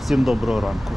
Всім доброго ранку.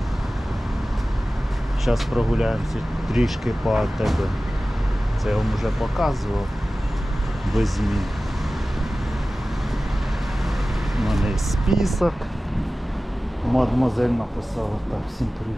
Зараз прогуляємося трішки по АТБ. Це я вам вже показував без змін. У мене є список. Мадемуазель написала. Так, всім привіт.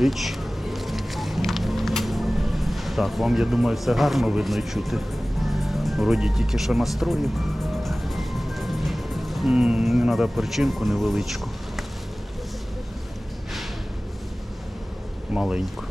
Іч. Так, вам я думаю все гарно видно і чути. Вроді тільки що настроїв. Мені треба перчинку невеличку. Маленьку.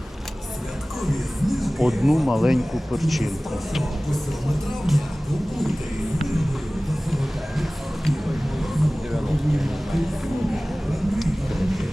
Одну маленьку перчинку.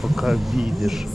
Пока видишь,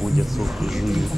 ходят сопли жуют.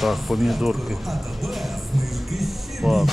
Так, помидорки. Так.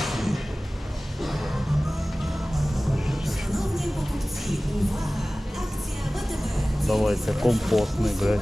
Давайте компостний, блядь.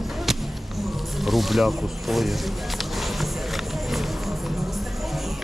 Рубляку стоїть.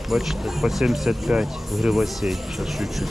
Бачите, по 75 гривосей. Сейчас чуть-чуть.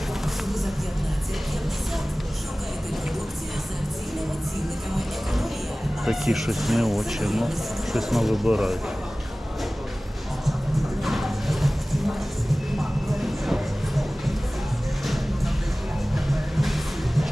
Такі щось не очі, ну щось не вибирають.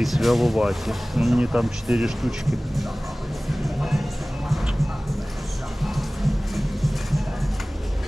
Якісь вялуваті. Ну, мені там 4 штучки.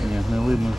Ні, гнилими.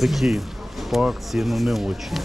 Такі по акції, ну не очень.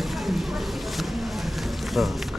Так.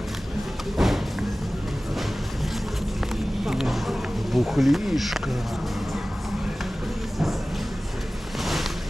Бухлішка.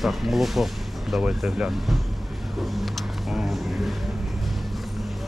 Так, молоко. Давайте глянемо.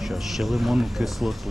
Зараз ще лимонну кислоту.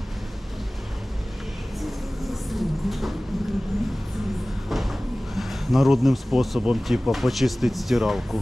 Народним способом, типа, почистить стиралку.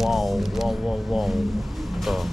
Вау, вау, вау, вау. Так.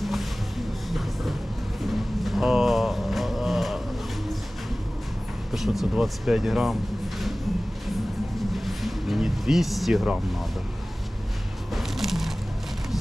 А, що це 25 грам? Мені 200 грам треба.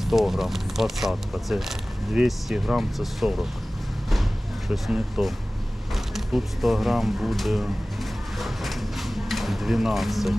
100 грам, 20, це 200 грам це 40. Щось не то. Тут 100 грам буде 12.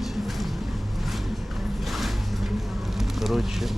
Коротше,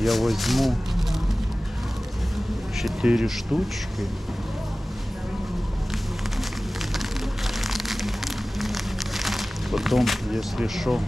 я возьму 4 штучки. Потом, если что,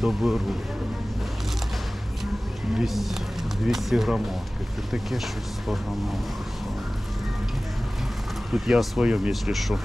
доберу 200, 200 грамов. Это таке щось 100 грамов. Тут я о своєму, якщо що.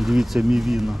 Дивіться, мівіна.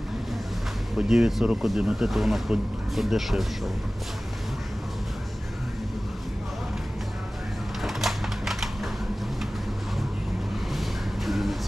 По 9,41. От це вона по- подешевшала.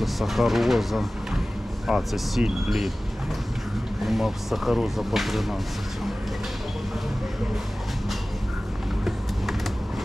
Це сахароза. А, це сіль, блін. Думав, сахароза по 13.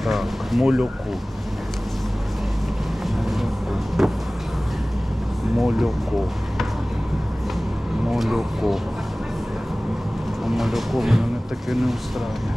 Так, молоко. Молоко. Молоко. А молоко мене таке не устраює.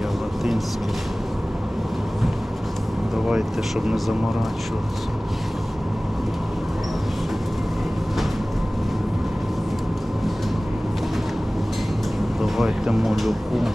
Я латинське. Давайте, щоб не заморачуватися. Давайте молоко.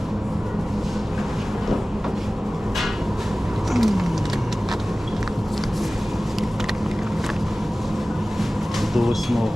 До восьмого.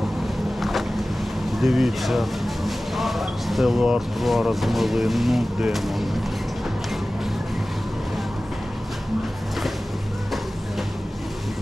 Дивіться, стелу Артруа розмили, ну де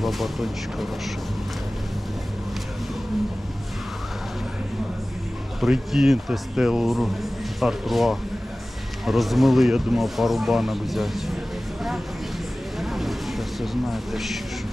Два батончика ваши. Прикиньте, стелу Ру- Артруа. Розмили, я думав, пару банок взяти. Зараз ви знаєте ще що.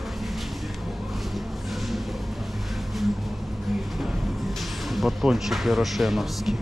Батончики рошеновські.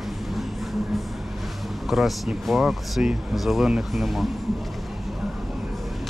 Красні по акції, зелених нема.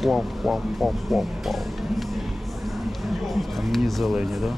Вау, вау, вау, вау, вау. Мені зелені, так? Да?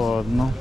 Ладно.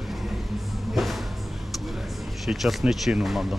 Ще часничину треба.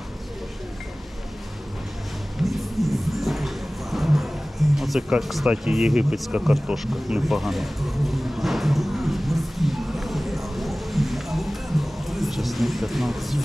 Оце, кстати, єгипетська картошка, непогана. Чесник 15.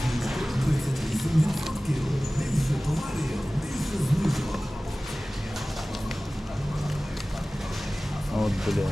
От, блядь.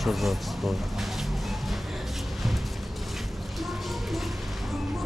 Що за отстой?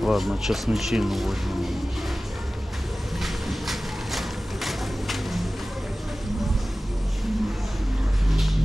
Ладно, чесночину возьмемо.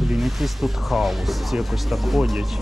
Блін, якийсь тут хаос. Всі якось так ходять.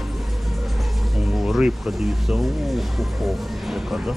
О, рибка, дивіться. Ух, ух, ух. Яка, да?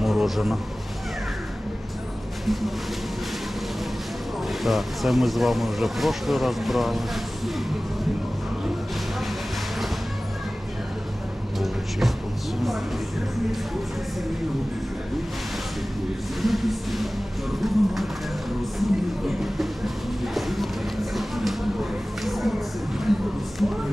Морожена. Так, це ми з вами вже прошлий раз брали.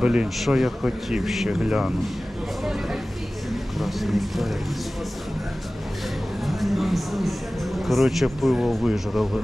Блін, що я хотів ще гляну. Красний перець. Коротше, пиво вижрали.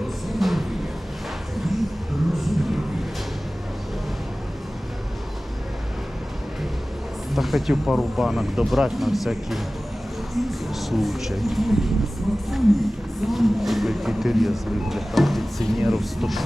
Та хотів пару банок добрати на всякий случай. Какие-то резвые, бля, там пенсіонерів 100 штук.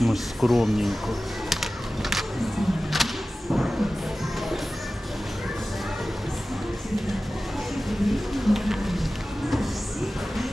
Ми скромненько.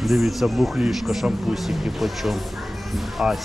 Дивіться, бухлішка, шампусики почем. Асі.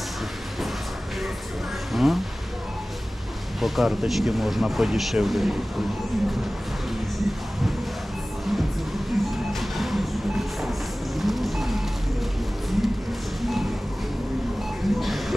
По карточці можна подешевле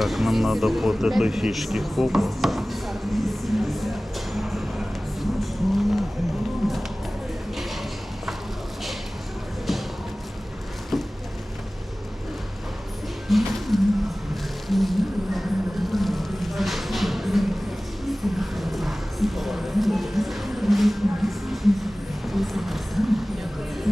Так, нам надо вот этой фишки. Хоп.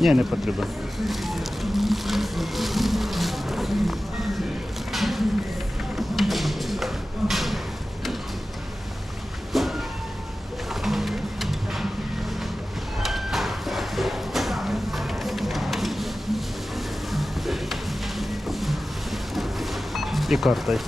Ні, не потрібно. І картой.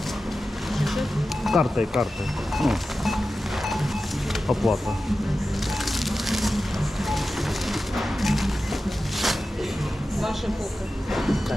Картой, картой. Ну, оплата. Ваше поки.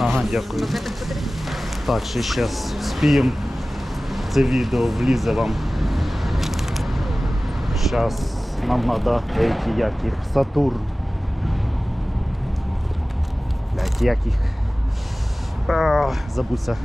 Ага, дякую. Так, ще зараз спіємо. Це відео влізе вам. Зараз нам треба эти як їх Сатурн. Блять, як їх. А, забувся.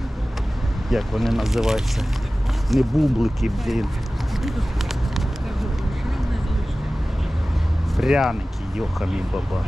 Як вони називаються. Не бублики, блін. Пряники, йоханий баба.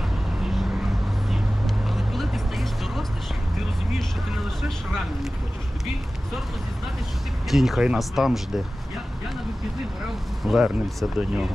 Але коли ти стаєш дорослішим, ти розумієш, що ти не лише шрамів не хочеш, тобі Соромно зізнатись, що ти Кінь хай нас там жде. я, я на вихідних грав Вернемося до нього.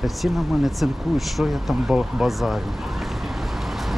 Та Всі на мене цинкують, що я там базарю.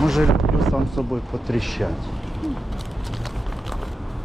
Може люблю сам собою потріщати.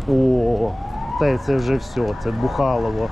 О, та це вже все, це Бухалово.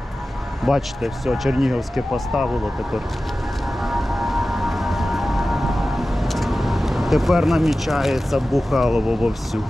Бачите, все, Чернігівське поставило тепер. Тепер намічається Бухалово вовсю.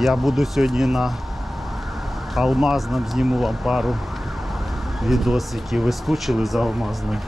Я буду сьогодні на Алмазному зніму вам пару відосиків. Ви скучили за Алмазним?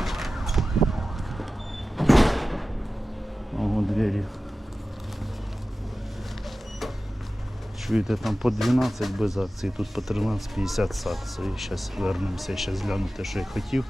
Чуєте, там по 12 без акції, тут по 13,50 з акцією. Зараз вернемося, зараз гляну те, що я хотів.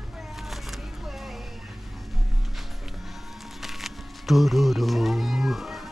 Ту-ру-ру.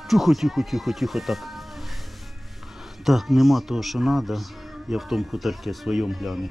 Тихо, тихо, тихо, тихо, так. Так, нема того, що треба. Я в тому хуторці своєму гляну.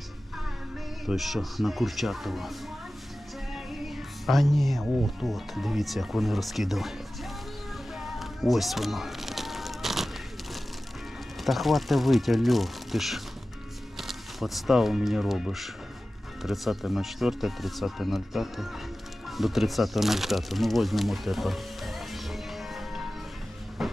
Той, що на Курчатова. А ні, от, от, дивіться, як вони розкидали. Ось воно. Та хвата вить, алло, ти ж подставу мені робиш. 30.04, 30.05 до 30.05. Ну возьмемо от это.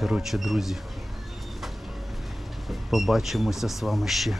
Коротше, друзі. Побачимося з вами ще.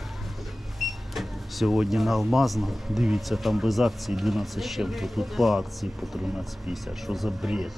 Сьогодні на Алмазному. Дивіться, там без акції 12 з чим-то. Тут по акції по 13,50. Що за бред?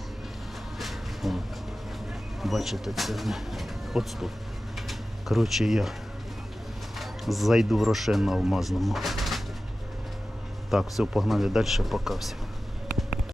От. Бачите, це. От стоп. Коротше, я зайду в Рошен на Алмазному. Так, все, погнали далі, пока всім.